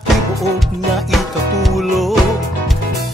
tibuok nga ikatulo.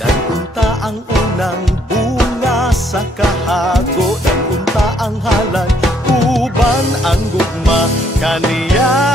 Dan unta ang unang bunga sa kahago. Dan unta ang halay uban ang gugma. Kaniya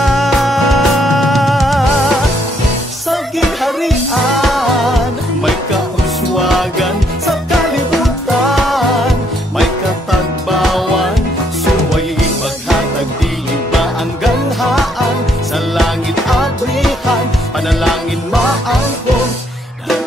panalangin maangkon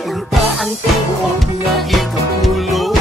Unta ang tibuok nga ikapulo.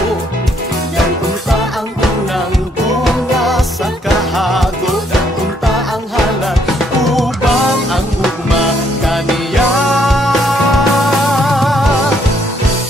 Dan unta ang unang bunga sa kahago. Dan unta ang halal ubang ang ugma kaniya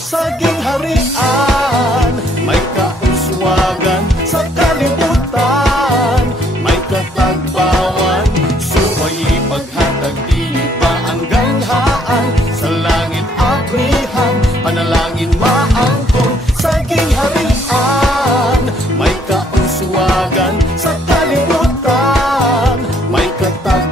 Sa gingharian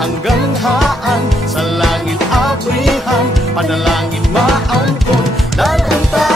pa ang ganhaan Sa langit aprihan panalangin maangkon Dalunta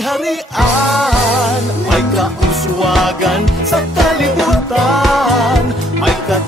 harian May kauswagan sa kalibutan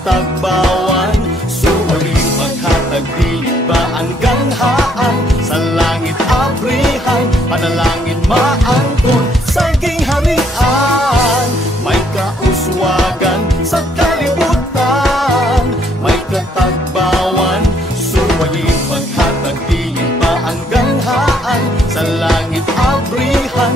tagbawan. Sumaling paghatag di ba ang ganghaan? Sa langit aprihan, panalangin maangkon. Sa gingharian, may kauswagan sa kalibutan. May katagbawan, sumaling paghatag di ba ang ganghaan? Sa langit aprihan,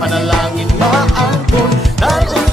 panalangin maangkon. Dalong